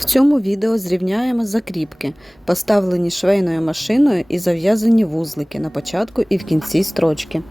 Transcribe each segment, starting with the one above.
В цьому відео зрівняємо закріпки, поставлені швейною машиною і зав'язані вузлики на початку і в кінці строчки.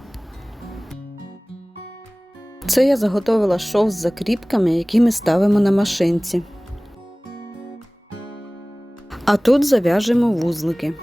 Це я заготовила шов з закріпками, які ми ставимо на машинці. А тут зав'яжемо вузлики.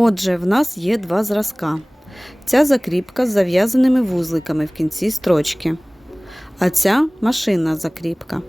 Отже, в нас є два зразка. Ця закріпка з зав'язаними вузликами в кінці строчки, а ця машинна закріпка.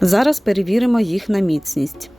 Зараз перевіримо їх на міцність.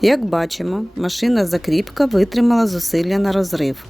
Як бачимо, машинна закріпка витримала зусилля на розрив.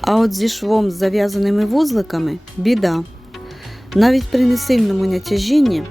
А от зі швом з зав'язаними вузликами біда. Навіть при несильному натяжінні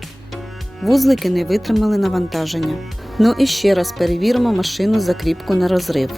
вузлики не витримали навантаження. Ну і ще раз перевіримо машину закріпку на розрив.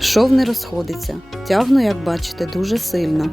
Шов не розходиться. Тягну, як бачите, дуже сильно.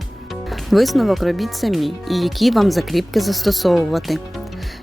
Висновок робіть самі і які вам закріпки застосовувати.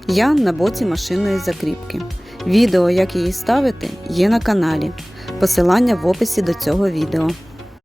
Я на боці машинної закріпки. Відео, як її ставити, є на каналі. Посилання в описі до цього відео.